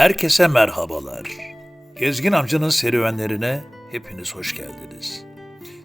Herkese merhabalar. Gezgin amcanın serüvenlerine hepiniz hoş geldiniz.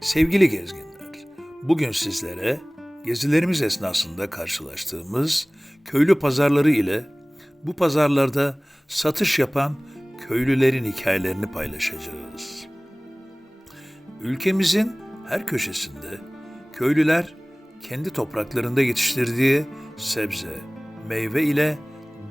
Sevgili gezginler, bugün sizlere gezilerimiz esnasında karşılaştığımız köylü pazarları ile bu pazarlarda satış yapan köylülerin hikayelerini paylaşacağız. Ülkemizin her köşesinde köylüler kendi topraklarında yetiştirdiği sebze, meyve ile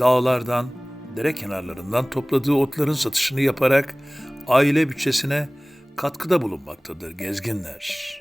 dağlardan, dere kenarlarından topladığı otların satışını yaparak aile bütçesine katkıda bulunmaktadır gezginler.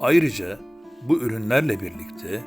Ayrıca bu ürünlerle birlikte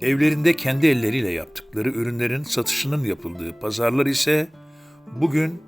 evlerinde kendi elleriyle yaptıkları ürünlerin satışının yapıldığı pazarlar ise bugün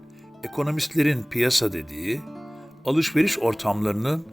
ekonomistlerin piyasa dediği alışveriş ortamlarının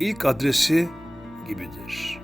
ilk adresi gibidir.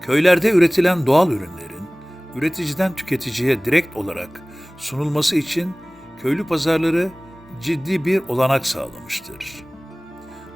Köylerde üretilen doğal ürünlerin üreticiden tüketiciye direkt olarak sunulması için köylü pazarları ciddi bir olanak sağlamıştır.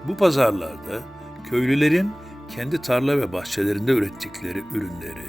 Bu pazarlarda köylülerin kendi tarla ve bahçelerinde ürettikleri ürünleri,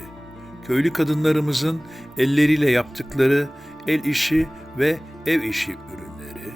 köylü kadınlarımızın elleriyle yaptıkları el işi ve ev işi ürünleri,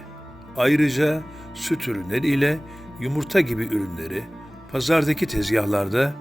ayrıca süt ürünleri ile yumurta gibi ürünleri pazardaki tezgahlarda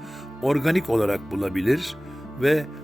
organik olarak bulabilir ve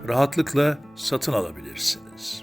rahatlıkla satın alabilirsiniz.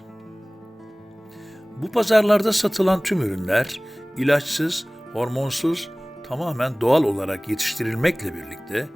Bu pazarlarda satılan tüm ürünler ilaçsız, hormonsuz, tamamen doğal olarak yetiştirilmekle birlikte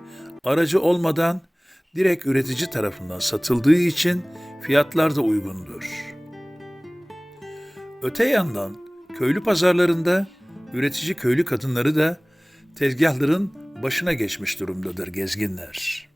aracı olmadan direkt üretici tarafından satıldığı için fiyatlar da uygundur. Öte yandan köylü pazarlarında üretici köylü kadınları da tezgahların başına geçmiş durumdadır gezginler.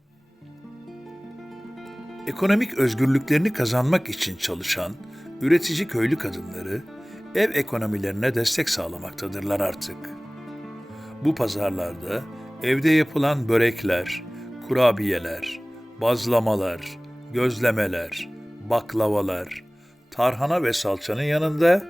Ekonomik özgürlüklerini kazanmak için çalışan üretici köylü kadınları ev ekonomilerine destek sağlamaktadırlar artık. Bu pazarlarda evde yapılan börekler, kurabiyeler, bazlamalar, gözlemeler, baklavalar, tarhana ve salçanın yanında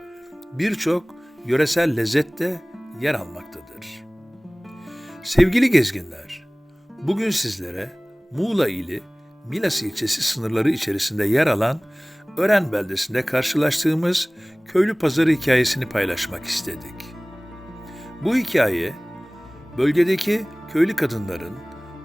birçok yöresel lezzet de yer almaktadır. Sevgili gezginler, bugün sizlere Muğla ili Milas ilçesi sınırları içerisinde yer alan Ören beldesinde karşılaştığımız köylü pazarı hikayesini paylaşmak istedik. Bu hikaye bölgedeki köylü kadınların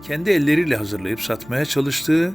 kendi elleriyle hazırlayıp satmaya çalıştığı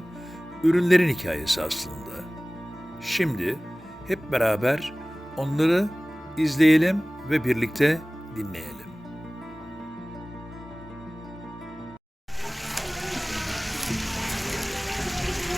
ürünlerin hikayesi aslında. Şimdi hep beraber onları izleyelim ve birlikte dinleyelim.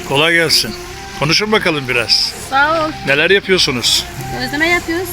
Kolay gelsin. Konuşun bakalım biraz. Sağ ol. Neler yapıyorsunuz? Özleme yapıyoruz.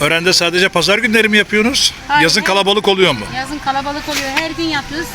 Öğrende sadece pazar günleri mi yapıyorsunuz? Hayır. Yazın kalabalık oluyor mu? Yazın kalabalık oluyor. Her gün yapıyoruz.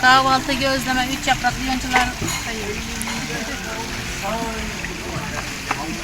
Kahvaltı, gözleme, üç yapraklı yoncalar.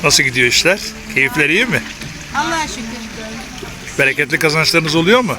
Nasıl gidiyor işler? Keyifleri iyi mi? Allah'a şükür. Bereketli kazançlarınız oluyor mu?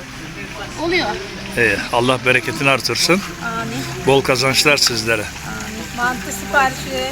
Oluyor. İyi. Allah bereketini artırsın. Amin. Bol kazançlar sizlere. Mantı siparişi,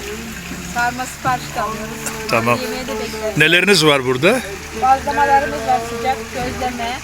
sarma siparişi de alıyoruz. Tamam. Yemeği de bekleriz. Neleriniz var burada? Bazlamalarımız var sıcak, gözleme,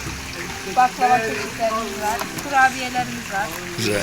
baklava çeşitlerimiz var, kurabiyelerimiz var. Güzel.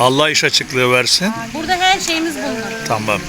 Allah iş açıklığı versin. Burada her şeyimiz bulunur. Tamam.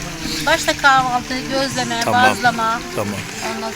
Başta kahvaltı, gözleme, Tamam. bazlama. Tamam. Ondan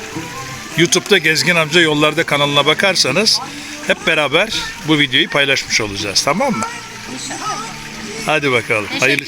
YouTube'da Gezgin Amca Yollarda kanalına bakarsanız hep beraber bu videoyu paylaşmış olacağız. Tamam mı? inşallah. Hadi bakalım. Hayırlı,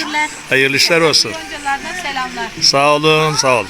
hayırlı işler olsun. Selamlar. Sağ olun, sağ olun.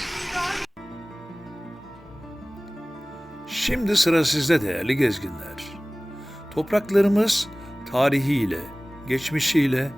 Şimdi sıra sizde değerli gezginler. Topraklarımız tarihiyle, geçmişiyle,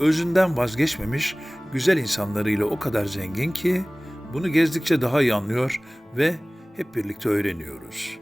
özünden vazgeçmemiş güzel insanlarıyla o kadar zengin ki bunu gezdikçe daha iyi anlıyor ve hep birlikte öğreniyoruz.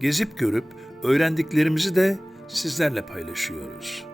Gezip görüp öğrendiklerimizi de sizlerle paylaşıyoruz.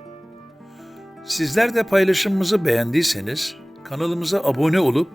Sizler de paylaşımımızı beğendiyseniz kanalımıza abone olup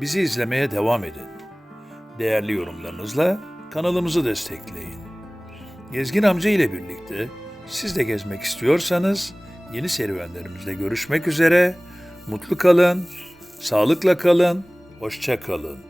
bizi izlemeye devam edin. Değerli yorumlarınızla kanalımızı destekleyin. Gezgin amca ile birlikte siz de gezmek istiyorsanız yeni serüvenlerimizde görüşmek üzere. Mutlu kalın, sağlıkla kalın, hoşça kalın.